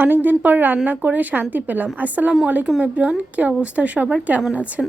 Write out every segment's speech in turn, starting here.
অনেক দিন পর রান্না করে শান্তি পেলাম। আসসালামু আলাইকুম, এভরিওয়ান। কি অবস্থা সবার? কেমন আছেন?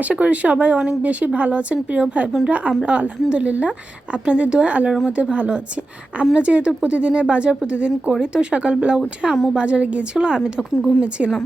আশা করি সবাই অনেক বেশি ভালো আছেন, প্রিয় ভাই বোনরা আমরা আলহামদুলিল্লাহ আপনাদের দোয়া আল্লাহর মধ্যে ভালো আছি। আমরা যেহেতু প্রতিদিনের বাজার প্রতিদিন করি, তো সকালবেলা উঠে আম্মু বাজারে গিয়েছিল, আমি তখন ঘুমেছিলাম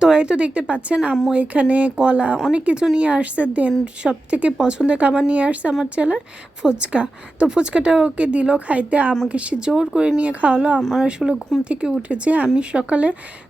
তো এই তো দেখতে পাচ্ছেন আম্মু এখানে কলা, অনেক কিছু নিয়ে আসছে। দেন সব থেকে পছন্দের খাবার নিয়ে আসছে আমার ছেলের ফুচকা। তো ফুচকাটা ওকে দিল খাইতে, আমাকে সে জোর করে নিয়ে খাওয়ালো। আমার আসলে ঘুম থেকে উঠেছে। আমি সকালে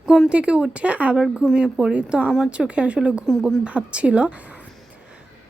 ঘুম থেকে উঠে আবার ঘুমিয়ে পড়ি। তো আমার চোখে আসলে ঘুম ঘুম ভাব ছিল।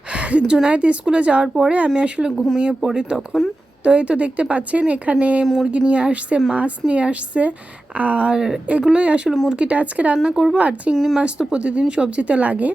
জুনায়েদ স্কুলে যাওয়ার পরে আমি আসলে ঘুমিয়ে পড়ি তখন। তো এই তো দেখতে পাচ্ছেন, এখানে মুরগি নিয়ে আসছে, মাছ নিয়ে আসছে। আর এগুলোই আসলে মুরগিটা আজকে রান্না করব, আর চিংড়ি মাছ তো প্রতিদিন সবজিতে লাগে।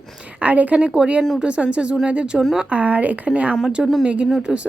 আর এখানে কোরিয়ান নুডলস আনছে জুনাদের জন্য, আর এখানে আমার জন্য Maggi noodles,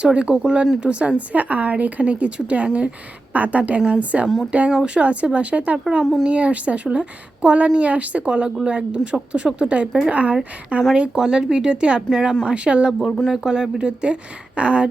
sorry, Kokola noodles আনছে, আর এখানে কিছু ট্যাঙের পাতা ট্যাং আনছে। আম্মু ট্যাং অবশ্য আছে বাসায়, তারপর আম্মু নিয়ে আসছে আসলে। কলা নিয়ে আসছে, কলাগুলো একদম শক্ত শক্ত টাইপের। আর আমার এই কলার ভিডিওতে আপনারা মাশাল্লাহ বরগুনার কলার ভিডিওতে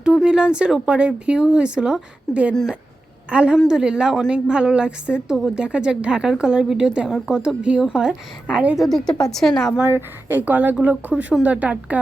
টু মিলিয়ন্সের উপরে ভিউ হয়েছিল দেন আলহামদুলিল্লাহ অনেক ভালো লাগছে। তো দেখা যাক ঢাকার কলার ভিডিওতে আমার কত ভিউ হয়। আর এই তো দেখতে পাচ্ছেন আমার এই কলাগুলো খুব সুন্দর টাটকা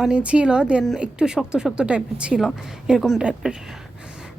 মানে ছিল দেন একটু শক্ত শক্ত টাইপের ছিল, এরকম টাইপের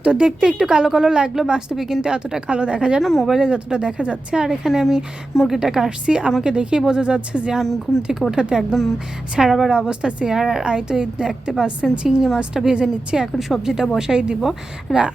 তো দেখতে একটু কালো কালো লাগল বাস্তবে, কিন্তু এতটা কালো দেখা যায় না, মোবাইলে যতটা দেখা যাচ্ছে। আর এখানে আমি মুরগিটা কাটছি, আমাকে দেখেই বোঝা যাচ্ছে যে আমি ঘুম থেকে ওঠাতে একদম ছাড়াবার অবস্থা চেয়ার আর আই তো দেখতে পাচ্ছেন, চিংড়ি মাছটা ভেজে নিচ্ছি, এখন সবজিটা বসাই দিব।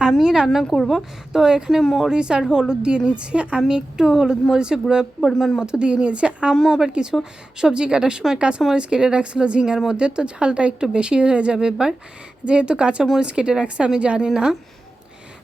আমি রান্না করব, তো এখানে মরিচ আর হলুদ দিয়ে নিচ্ছি। আমি একটু হলুদ মরিচের গুঁড়ো পরিমাণ মতো দিয়ে নিয়েছি। আম্মু আবার কিছু সবজি কাটার সময় কাঁচামরিচ কেটে রাখছিল ঝিঙার মধ্যে, তো ঝালটা একটু বেশি হয়ে যাবে এবার। যেহেতু কাঁচামরিচ কেটে রাখছে, আমি জানি না।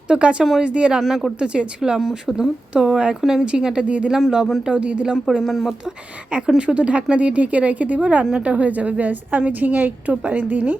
তো কাঁচামরিচ দিয়ে রান্না করতে চেয়েছিলাম আম্মু শুধু। তো এখন আমি ঝিঙাটা দিয়ে দিলাম, লবণটাও দিয়ে দিলাম পরিমাণ মতো। এখন শুধু ঢাকনা দিয়ে ঢেকে রেখে দিব, রান্নাটা হয়ে যাবে, ব্যাস। আমি ঝিঙা একটু পানি দিইনি।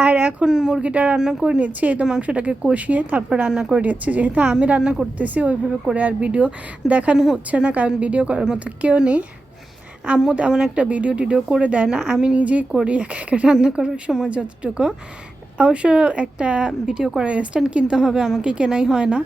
আর এখন মুরগিটা রান্না করে নিচ্ছি, এই তো মাংসটাকে কষিয়ে তারপর রান্না করে নিচ্ছি। যেহেতু আমি রান্না করতেছি, ওইভাবে করে আর ভিডিও দেখানো হচ্ছে না, কারণ ভিডিও করার মতো কেউ নেই। আম্মু তেমন একটা ভিডিও টিডিও করে দেয় না, আমি নিজেই করি একা একা রান্না করার সময় যতটুকু। অবশ্য একটা ভিডিও করার স্ট্যান্ড কিনতে হবে, আমাকে কেনাই হয় না।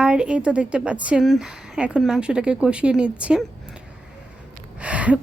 আর এই তো দেখতে পাচ্ছেন, এখন মাংসটাকে কষিয়ে নিচ্ছি।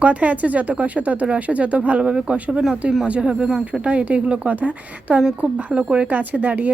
কথা আছে, যত কষা তত রসা, যত ভালোভাবে কষাবে অতই মজা হবে মাংসটা, এটাই হলো কথা। তো আমি খুব ভালো করে কাছে দাঁড়িয়ে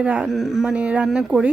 মানে রান্না করি।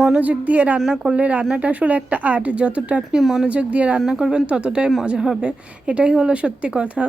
মনোযোগ দিয়ে রান্না করলে রান্নাটা আসলে একটা আর্ট। যতটা আপনি মনোযোগ দিয়ে রান্না করবেন, ততটাই মজা হবে। এটাই হলো সত্যি কথা।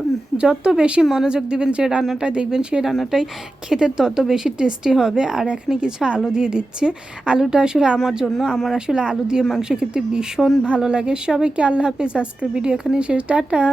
যত বেশি মনোযোগ দিবেন, যে রান্নাটা দেখবেন, সেই রান্নাটাই খেতে তত বেশি টেস্টি হবে। আর এখানে কিছু আলু দিয়ে দিচ্ছে। আলুটা আসলে আমার জন্য। আমার আসলে আলু দিয়ে মাংস খেতে ভীষণ ভালো লাগে। সবাইকে আল্লাহ হাফিজ। আজকের ভিডিও এখানে শেষ। টাটা!